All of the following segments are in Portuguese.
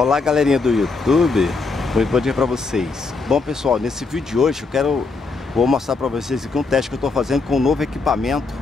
Olá galerinha do YouTube, muito bom dia para vocês. Bom pessoal, nesse vídeo de hoje eu quero Vou mostrar para vocês aqui um teste que eu estou fazendo com um novo equipamento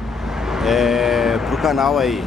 é, Pro canal aí.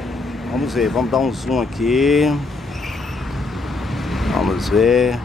Vamos ver, vamos dar um zoom aqui. Vamos ver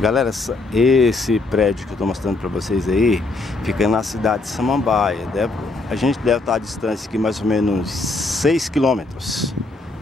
Galera, esse prédio que eu estou mostrando para vocês aí fica na cidade de Samambaia. Deve, a gente deve estar à distância aqui mais ou menos 6 quilômetros.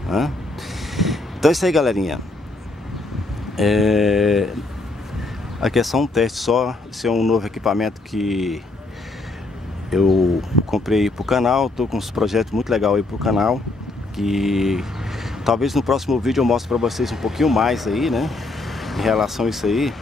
Né? Então é isso aí, galerinha. É... Aqui é só um teste só. Esse é um novo equipamento que eu comprei para o canal. Estou com uns projetos muito legais aí para o canal. Que talvez no próximo vídeo eu mostre para vocês um pouquinho mais aí, né? Em relação a isso aí.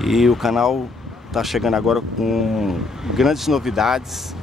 E o canal está chegando agora com grandes novidades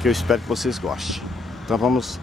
que eu espero que vocês gostem. Então vamos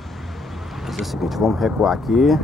fazer o seguinte, vamos recuar aqui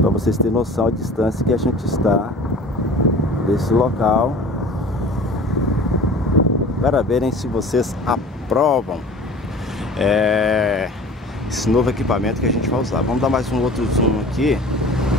para vocês terem noção da distância que a gente está desse local para verem se vocês aprovam é, esse novo equipamento que a gente vai usar. Vamos dar mais um outro zoom aqui.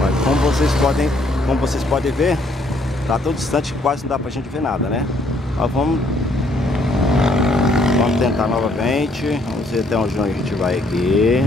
Olha, como vocês podem como vocês podem ver, tá tão distante que quase não dá pra gente ver nada, né? Mas vamos, vamos tentar novamente. Vamos ver até onde a gente vai aqui.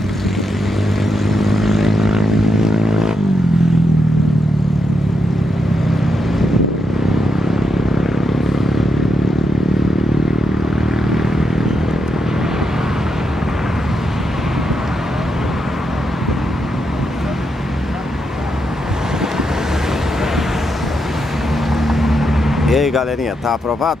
E aí galerinha, tá aprovado?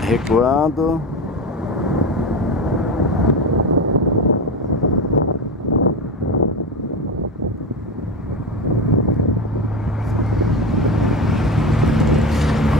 Recuando.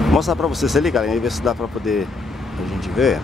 Vou mostrar pra vocês ali galerinha, ver se dá pra poder a gente ver.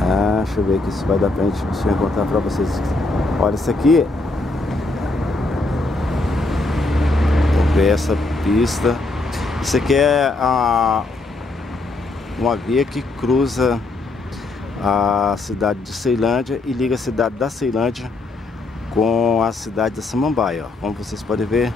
Ah, deixa eu ver aqui se vai dar pra gente encontrar pra vocês. Olha, isso aqui essa pista. Isso aqui é a, uma via que cruza a cidade de Ceilândia e liga a cidade da Ceilândia com a cidade da Samambaia. Ó. Como vocês podem ver,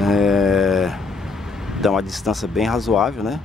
é, dá uma distância bem razoável, né?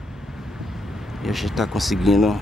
E a gente está conseguindo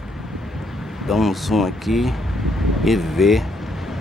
dar um zoom aqui e ver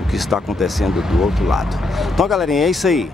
o que está acontecendo do outro lado. Então, galerinha, é isso aí.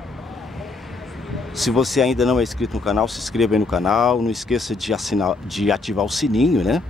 Se você ainda não é inscrito no canal, se inscreva aí no canal. Não esqueça de, assinar, de ativar o sininho, né?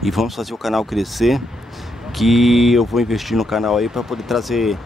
E vamos fazer o canal crescer. Que eu vou investir no canal aí para poder trazer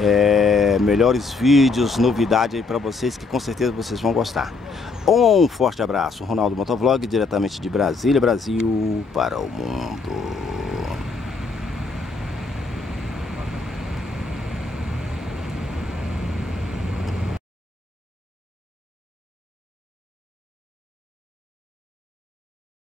é, melhores vídeos, novidades aí para vocês que com certeza vocês vão gostar. Um forte abraço, Ronaldo Motovlog, diretamente de Brasília, Brasil para o mundo.